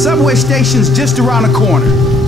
Subway station's just around the corner.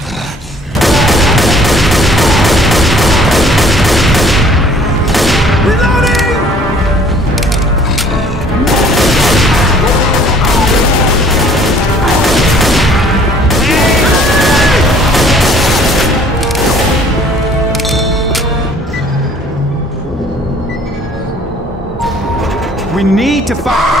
We need to find...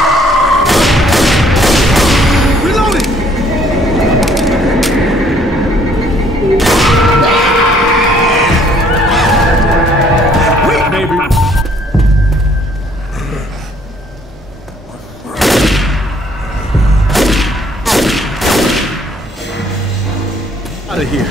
out of here.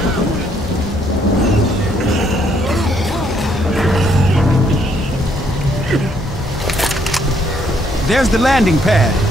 There's the landing pad.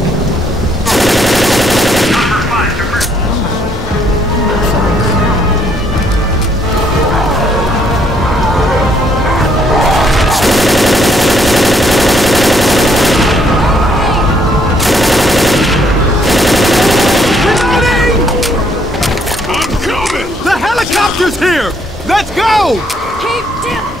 here! Let's go! Keep down!